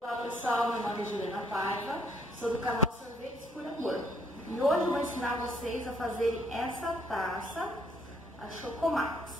Olá pessoal, meu nome é Juliana Paiva, sou do canal Sorvetes por Amor e hoje eu vou ensinar vocês a fazerem essa taça, a Chocomax.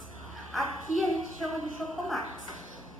Aqui a gente chama de Chocomax,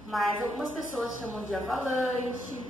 mas algumas pessoas chamam de Avalanche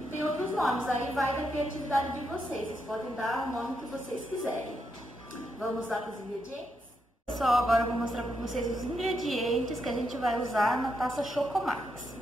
e tem outros nomes, aí vai da criatividade de vocês, vocês podem dar o nome que vocês quiserem. Vamos lá para os ingredientes? Pessoal, agora eu vou mostrar para vocês os ingredientes que a gente vai usar na taça Chocomax.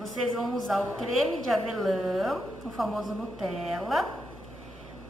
Vocês vão usar o creme de avelã, o famoso Nutella.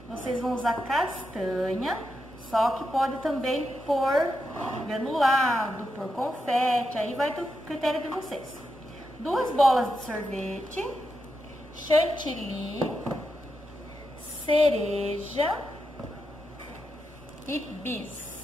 Vocês vão usar castanha, só que pode também pôr granulado, pôr confete, aí vai do critério de vocês. Duas bolas de sorvete, chantilly, cereja e bis.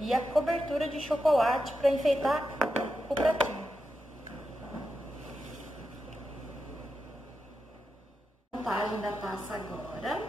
E a cobertura de chocolate para enfeitar o pratinho. Montagem da taça agora.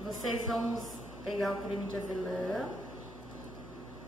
Vocês vão pegar o creme de avelã,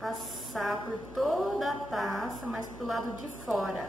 passar por toda a taça, mas pro lado de fora.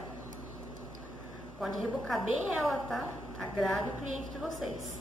Pode rebocar bem ela, tá? Agrade o cliente de vocês.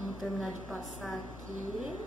Vamos terminar de passar aqui.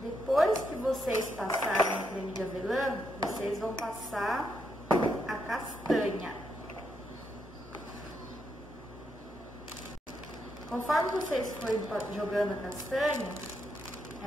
Depois que vocês passarem o creme de avelã, vocês vão passar a castanha. Conforme vocês forem jogando a castanha,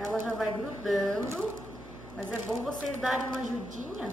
ela já vai grudando, mas é bom vocês darem uma ajudinha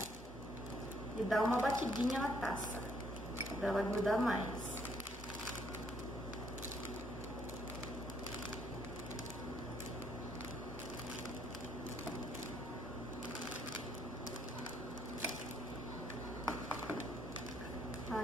e dar uma batidinha na taça, para ela grudar mais.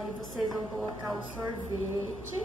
Aí vocês vão colocar o sorvete.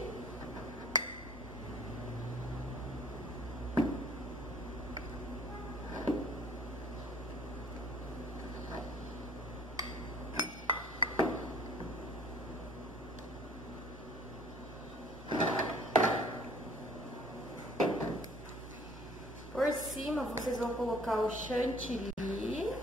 Por cima, vocês vão colocar o chantilly.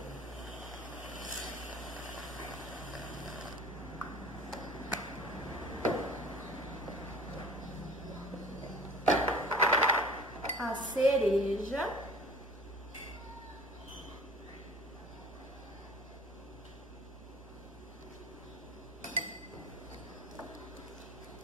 a cereja.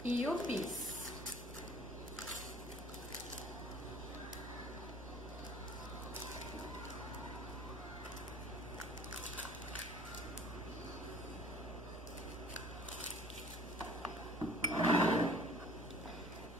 E o bis.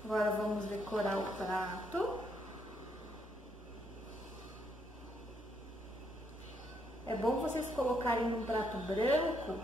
Agora vamos decorar o prato. É bom vocês colocarem num prato branco,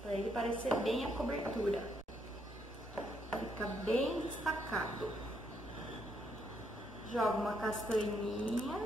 para ele parecer bem a cobertura. Fica bem destacado. Joga uma castanhinha.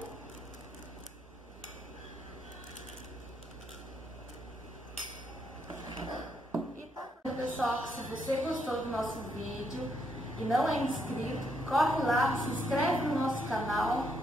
E tá. Pessoal, se você gostou do nosso vídeo e não é inscrito, corre lá, se inscreve no nosso canal,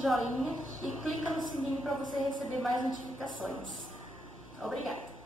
joinha e clica no sininho para você receber mais notificações. Obrigada!